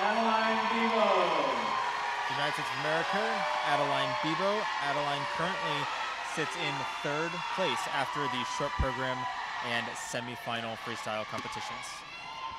Adaline Bebo. United States of America, Adaline Bebo. Adaline currently sits in third place after the short program and semifinal freestyle competitions.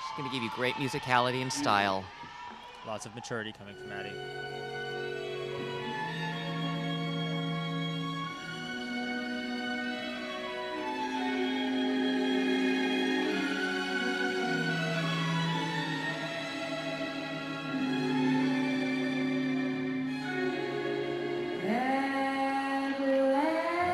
She's going to give you great musicality and style. Lots of maturity coming from Addie.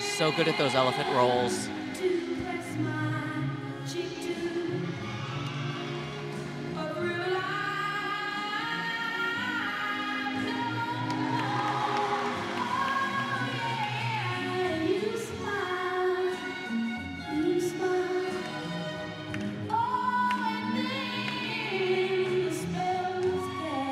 So good at those elephant rolls.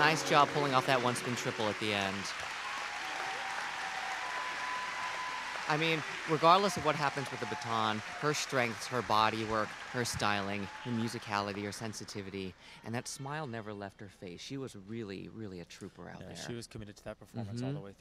Nice job pulling off that one spin triple at the end. I mean, regardless of what happens with the baton, her strengths, her body work, her styling, her musicality, her sensitivity, and that smile never left her face. She was really, really a trooper out Yeah, there. she was committed to that performance all Mhm. the way through.